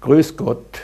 Grüß Gott,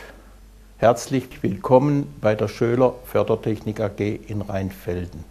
herzlich willkommen bei der Schöler Fördertechnik AG in Rheinfelden.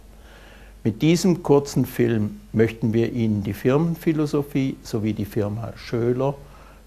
Mit diesem kurzen Film möchten wir Ihnen die Firmenphilosophie sowie die Firma Schöler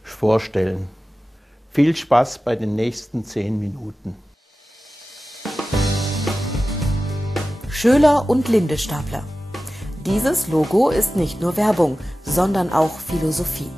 vorstellen. Viel Spaß bei den nächsten zehn Minuten. Schöler und Lindestapler. Dieses Logo ist nicht nur Werbung, sondern auch Philosophie.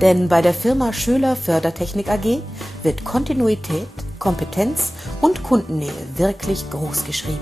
Denn bei der Firma Schöler Fördertechnik AG wird Kontinuität, Kompetenz und Kundennähe wirklich groß geschrieben.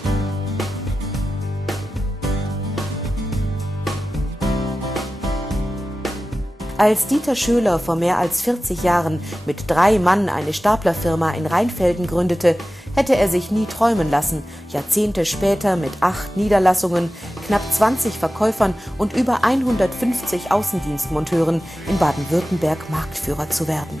Als Dieter Schöler vor mehr als 40 Jahren mit drei Mann eine Staplerfirma in Rheinfelden gründete, hätte er sich nie träumen lassen, Jahrzehnte später mit acht Niederlassungen, knapp 20 Verkäufern und über 150 Außendienstmonteuren in Baden-Württemberg Marktführer zu werden.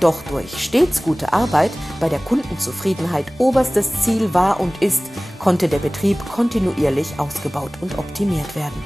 Doch durch stets gute Arbeit bei der Kundenzufriedenheit oberstes Ziel war und ist, konnte der Betrieb kontinuierlich ausgebaut und optimiert werden.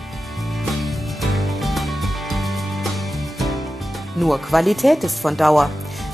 Nur Qualität ist von Dauer.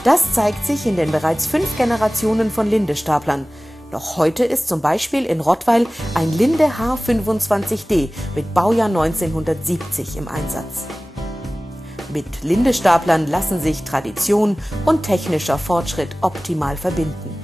Das zeigt sich in den bereits fünf Generationen von Lindestaplern. Noch heute ist zum Beispiel in Rottweil ein Linde H25D mit Baujahr 1970 im Einsatz. Mit Lindestaplern lassen sich Tradition und technischer Fortschritt optimal verbinden.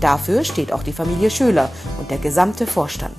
Dafür steht auch die Familie Schöler und der gesamte Vorstand.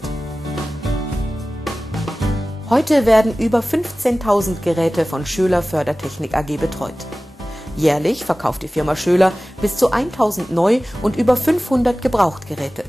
Heute werden über 15.000 Geräte von Schöler Fördertechnik AG betreut. Jährlich verkauft die Firma Schöler bis zu 1000 Neu- und über 500 Gebrauchtgeräte.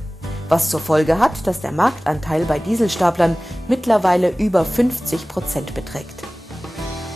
Was zur Folge hat, dass der Marktanteil bei Dieselstaplern mittlerweile über 50 Prozent beträgt.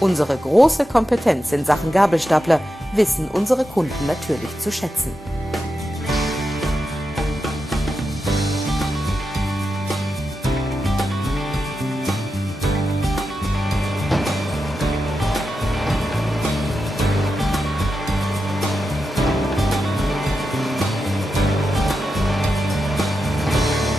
Unsere große Kompetenz in Sachen Gabelstapler wissen unsere Kunden natürlich zu schätzen.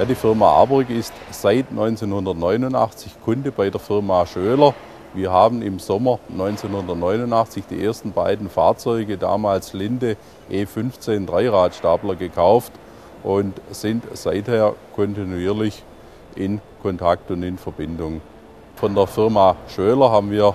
Ja, die Firma Aburg ist seit 1989 Kunde bei der Firma Schöler. Wir haben im Sommer 1989 die ersten beiden Fahrzeuge, damals Linde E15 Dreiradstapler, gekauft und sind seither kontinuierlich in Kontakt und in Verbindung. Von der Firma Schöler haben wir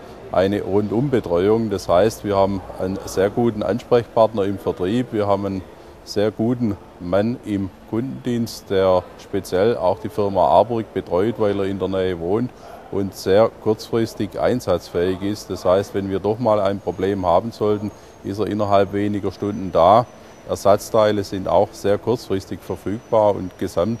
eine Rundumbetreuung. Das heißt, wir haben einen sehr guten Ansprechpartner im Vertrieb, wir haben einen sehr guten Mann im Kundendienst, der speziell auch die Firma Aburg betreut, weil er in der Nähe wohnt und sehr kurzfristig einsatzfähig ist. Das heißt, wenn wir doch mal ein Problem haben sollten, ist er innerhalb weniger Stunden da. Ersatzteile sind auch sehr kurzfristig verfügbar und gesamt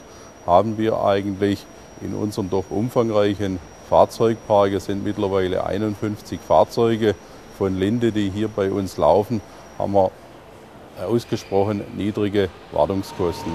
haben wir eigentlich in unserem doch umfangreichen Fahrzeugpark, es sind mittlerweile 51 Fahrzeuge von Linde, die hier bei uns laufen, haben wir ausgesprochen niedrige Wartungskosten.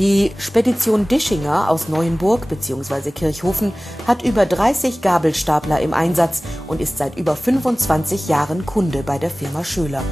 Die Spedition Dischinger aus Neuenburg bzw. Kirchhofen hat über 30 Gabelstapler im Einsatz und ist seit über 25 Jahren Kunde bei der Firma Schöler.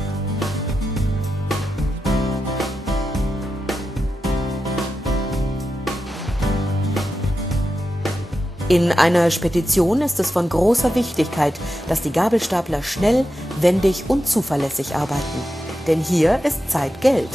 In einer Spedition ist es von großer Wichtigkeit, dass die Gabelstapler schnell, wendig und zuverlässig arbeiten. Denn hier ist Zeit Geld.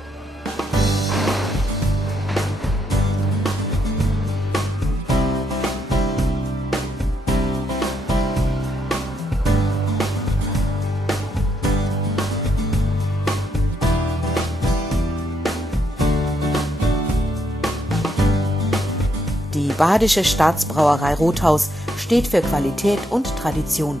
Die Badische Staatsbrauerei Rothaus steht für Qualität und Tradition.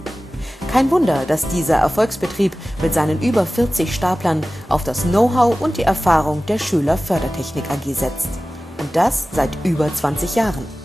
Kein Wunder, dass dieser Erfolgsbetrieb mit seinen über 40 Staplern auf das Know-how und die Erfahrung der Schüler Fördertechnik AG setzt. Und das seit über 20 Jahren.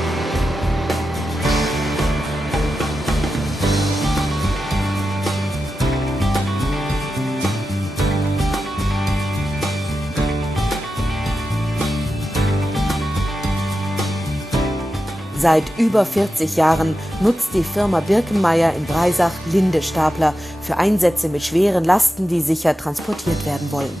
Seit über 40 Jahren nutzt die Firma Birkenmeier in Breisach Lindestapler für Einsätze mit schweren Lasten, die sicher transportiert werden wollen.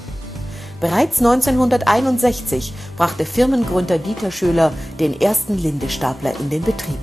Bereits 1961 brachte Firmengründer Dieter Schöler den ersten Lindestapler in den Betrieb.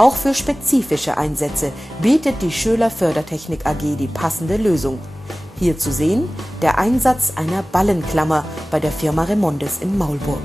Auch für spezifische Einsätze bietet die Schöler Fördertechnik AG die passende Lösung. Hier zu sehen der Einsatz einer Ballenklammer bei der Firma Remondes in Maulburg.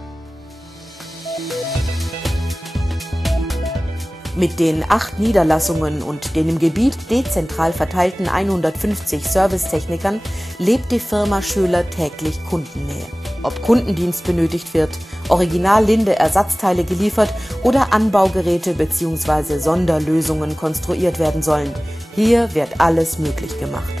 Mit den acht Niederlassungen und den im Gebiet dezentral verteilten 150 Servicetechnikern lebt die Firma Schöler täglich Kundennähe. Ob Kundendienst benötigt wird, Original-Linde-Ersatzteile geliefert oder Anbaugeräte bzw. Sonderlösungen konstruiert werden sollen, hier wird alles möglich gemacht.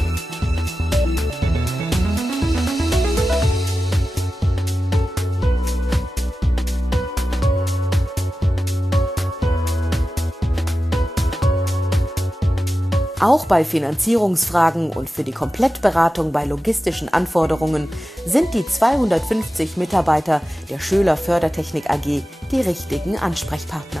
Auch bei Finanzierungsfragen und für die Komplettberatung bei logistischen Anforderungen sind die 250 Mitarbeiter der Schöler Fördertechnik AG die richtigen Ansprechpartner.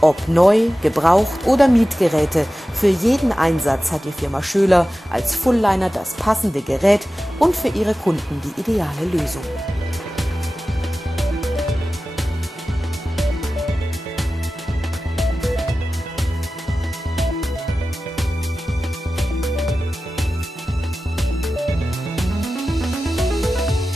Ob neu, gebraucht oder Mietgeräte, für jeden Einsatz hat die Firma Schöler als Fullliner das passende Gerät und für ihre Kunden die ideale Lösung.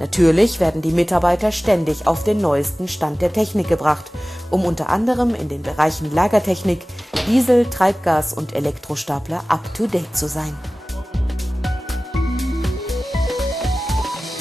Natürlich werden die Mitarbeiter ständig auf den neuesten Stand der Technik gebracht, um unter anderem in den Bereichen Lagertechnik, Diesel, Treibgas und Elektrostapler up-to-date zu sein.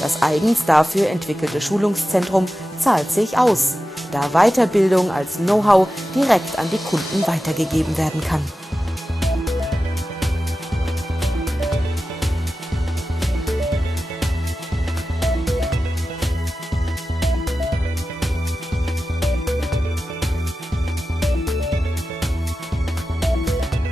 Das eigens dafür entwickelte Schulungszentrum zahlt sich aus, da Weiterbildung als Know-how direkt an die Kunden weitergegeben werden kann.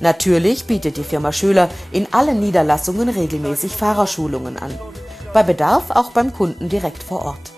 Natürlich bietet die Firma Schöler in allen Niederlassungen regelmäßig Fahrerschulungen an. Bei Bedarf auch beim Kunden direkt vor Ort.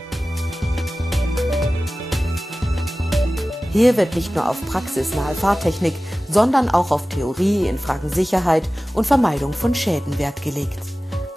Hier wird nicht nur auf praxisnahe Fahrtechnik, sondern auch auf Theorie in Fragen Sicherheit und Vermeidung von Schäden Wert gelegt.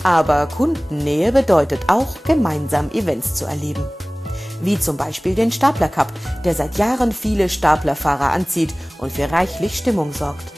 Aber Kundennähe bedeutet auch, gemeinsam Events zu erleben. Wie zum Beispiel den Stapler Cup, der seit Jahren viele Staplerfahrer anzieht und für reichlich Stimmung sorgt.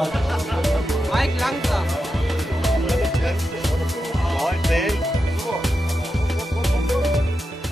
Mike langsam.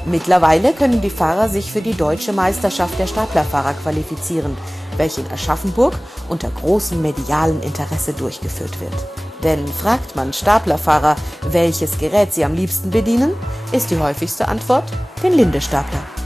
Mittlerweile können die Fahrer sich für die deutsche Meisterschaft der Staplerfahrer qualifizieren, welche in Aschaffenburg unter großem medialen Interesse durchgeführt wird. Denn fragt man Staplerfahrer, welches Gerät sie am liebsten bedienen, ist die häufigste Antwort den Lindestapler.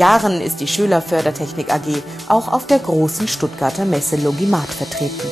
Jahren ist die Schüler Fördertechnik AG auch auf der großen Stuttgarter Messe Logimat vertreten.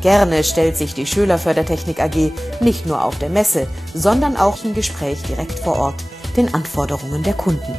Gerne stellt sich die Schüler Fördertechnik AG nicht nur auf der Messe, sondern auch im Gespräch direkt vor Ort den Anforderungen der Kunden.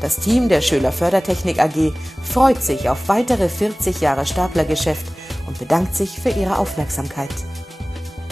Das Team der Schüler Fördertechnik AG freut sich auf weitere 40 Jahre Staplergeschäft und bedankt sich für Ihre Aufmerksamkeit.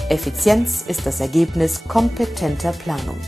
Effizienz ist das Ergebnis kompetenter Planung.